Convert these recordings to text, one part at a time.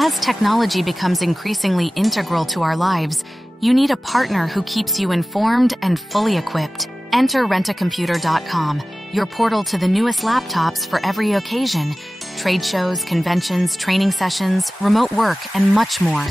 As technology becomes increasingly integral to our lives, you need a partner who keeps you informed and fully equipped. Enter rentacomputer.com, your portal to the newest laptops for every occasion trade shows, conventions, training sessions, remote work, and much more.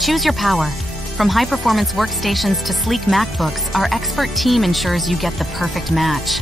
Choose your power. From high performance workstations to sleek MacBooks, our expert team ensures you get the perfect match.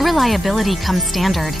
Reliability comes standard.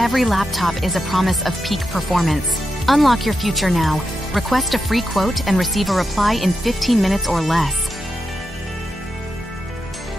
Every laptop is a promise of peak performance. Unlock your future now. Request a free quote and receive a reply in 15 minutes or less.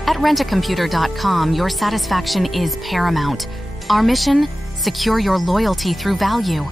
At rentacomputer.com, your satisfaction is paramount. Our mission? Secure your loyalty through value.